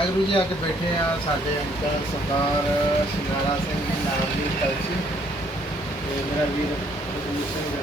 ਵਾਹਿਗੁਰੂ ਜੀ, ਅੱਜ ਬੈਠੇ ਆ ਸਾਡੇ ਅੰਕਲ ਸਰਦਾਰ ਸਿੰਘਾਲਾ ਸਿੰਘ ਜੀ ਨਾਮ ਦੀ ਕਲਸੀ ਤੇ ਮੇਰਾ ਵੀਰ ਰਜੀਤ ਸਿੰਘ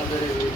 ਆ ਮੇਰੇ ਵੀਰ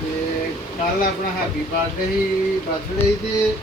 ਤੇ ਕੱਲ ਆਪਣਾ ਹੈਪੀ ਬਰਥਡੇ ਹੀ ਬਰਥਡੇ ਤੇ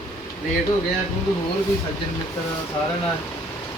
ਲੇਟ ਹੋ ਗਿਆ ਕਿਉਂਕਿ ਹੋਰ ਵੀ ਸੱਜਣ ਮਿੱਤਰ ਸਾਰਿਆਂ ਨਾਲ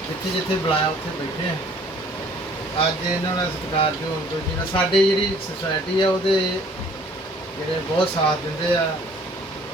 ਜਿੱਥੇ ਜਿੱਥੇ ਬੁਲਾਇਆ, ਉੱਥੇ ਬੈਠੇ ਆ। ਅੱਜ ਇਹਨਾਂ ਦਾ ਸਤਿਕਾਰ ਜੋ ਅੰਕਲ ਜੀ ਨਾਲ ਸਾਡੇ ਜਿਹੜੀ ਸੁਸਾਇਟੀ ਆ, ਉਹਦੇ ਜਿਹੜੇ ਬਹੁਤ ਸਾਥ ਦਿੰਦੇ ਆ,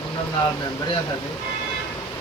ਉਹਨਾਂ ਨਾਲ ਮੈਂਬਰ ਆ ਸਾਡੇ।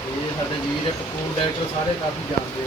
ਇਹ ਸਾਡੇ ਵੀਰ ਕਪੂਰ ਡਾਇਰੈਕਟਰ ਸਾਰੇ ਕਾਫੀ ਜਾਣਦੇ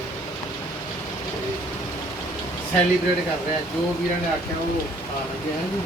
ਸੈਲੀਬ੍ਰੇਟ ਕਰ ਰਹੇ ਆ ਜੋ ਵੀਰਾਂ ਨੇ ਆਖਿਆ ਉਹ ਆ ਲੱਗੇ ਆ ਜੀ।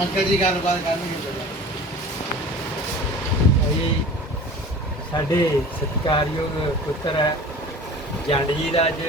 ਅੰਕਲ ਜੀ ਗੱਲਬਾਤ ਕਰਨਗੇ ਪਹਿਲਾਂ ਸਾਡੇ ਸਤਿਕਾਰਯੋਗ ਪੁੱਤਰ ਹੈ। ਜੰਡ ਜੀ ਦਾ ਅੱਜ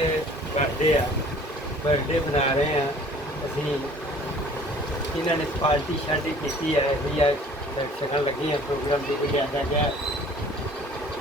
ਬਰਥਡੇ ਆ। ਬਰਥਡੇ ਮਨਾ ਰਹੇ ਆ। ਅਸੀਂ ਇਹਨਾਂ ਨੇ ਪਾਰਟੀ ਸ਼ਾਰਟੀ ਕੀਤੀ ਹੈ ਵੀ ਆ ਦਰਸ਼ਕਾਂ ਲੱਗੀਆਂ, ਪ੍ਰੋਗਰਾਮ ਦੀ ਵੀ ਲਿਆਦਾ ਗਿਆ।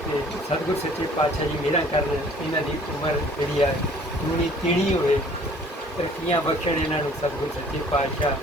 ਤੇ ਸਤਿਗੁਰ ਸੱਚੇ ਪਾਤਸ਼ਾਹ ਜੀ ਮੇਰਾ ਕਰਨ ਇਹਨਾਂ ਦੀ ਉਮਰ ਜਿਹੜੀ ਆ ਪੂਰੀ ਤੀਣੀ ਹੋਵੇ ਤਰੱਕੀਆਂ ਬਖਸ਼ਣ ਇਹਨਾਂ ਨੂੰ ਸਤਿਗੁਰ ਸੱਚੇ ਪਾਤਸ਼ਾਹ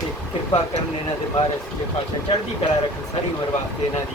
ਤੇ ਕਿਰਪਾ ਕਰਨ ਇਹਨਾਂ ਦੇ ਮਹਾਰਾਜ ਸੱਚੇ ਪਾਤਸ਼ਾਹ ਚੜ੍ਹਦੀ ਕਲਾ ਰੱਖਣ ਸਾਰੀ ਉਮਰ ਵਾਸਤੇ ਇਹਨਾਂ ਦੀ।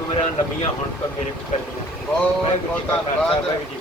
ਉਮਰਾਂ ਲੰਮੀਆਂ ਹੋਣ ਤੋਂ ਮੇਰੇ ਪੁੱਤਰ ਦੀਆਂ ਬਹੁਤ ਬਹੁਤ ਜੀ ਧੰਨਵਾਦ। ਜੀ।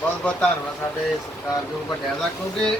ਬਹੁਤ ਬਹੁਤ ਧੰਨਵਾਦ ਸਾਡੇ ਸਤਿਕਾਰਯੋਗ ਵੱਡਿਆਂ ਦਾ ਕਿਉਂਕਿ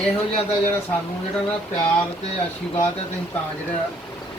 ਇਹੋ ਜਿਹਾ ਦਾ ਜਿਹੜਾ ਸਾਨੂੰ ਜਿਹੜਾ ਨਾ ਪਿਆਰ ਤੇ ਆਸ਼ੀਰਵਾਦ ਹੈ ਤੇ ਤਾਂ ਜਿਹੜਾ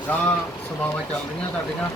ਗਾਂ ਸਮਾਵਾਂ ਚੱਲ ਰਹੀਆਂ ਸਾਡੀਆਂ।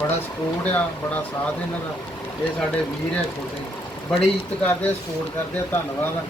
ਬੜਾ ਸਪੋਰਟ ਆ, ਬੜਾ ਸਾਥ ਇਹਨਾਂ ਦਾ। ਇਹ ਸਾਡੇ ਵੀਰ ਹੈ ਛੋਟੇ। ਬੜੀ ਇੱਜ਼ਤ ਕਰਦੇ ਸਪੋਰਟ ਕਰਦੇ ਆ, ਧੰਨਵਾਦ ਆ।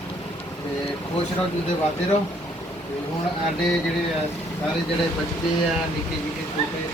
ਤੇ ਖੁਸ਼ ਰਹੋ, ਜੁਦੇ ਵਾਦੇ ਰਹੋ। ਤੇ ਹੁਣ ਆਡੇ ਜਿਹੜੇ ਆ, ਸਾਰੇ ਜਿਹੜੇ ਬੱਚੇ ਆ ਨਿੱਕੇ ਨਿੱਕੇ ਛੋਟੇ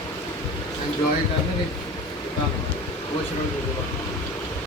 ਇੰਜੋਏ ਕਰਨਗੇ। ਧੰਨਵਾਦ